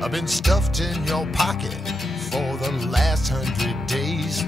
I've been stuffed in your pocket for the last hundred days.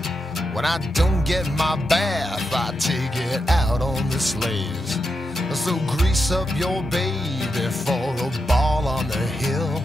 When I don't get my bath, I take it out on the slaves. So grease up your baby for the ball on the hill.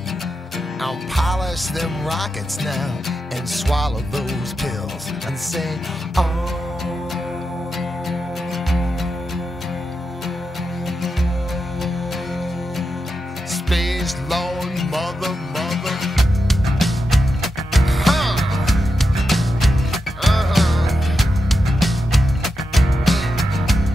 I'll polish them rockets now and swallow those pills and say, oh.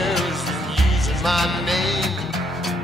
And using my name.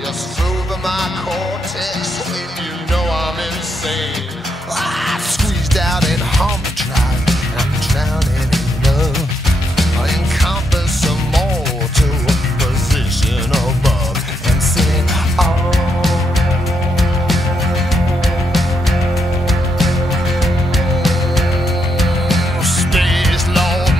You're stroking my cortex when you know I'm insane. I squeezed out and hump dry, I'm drowning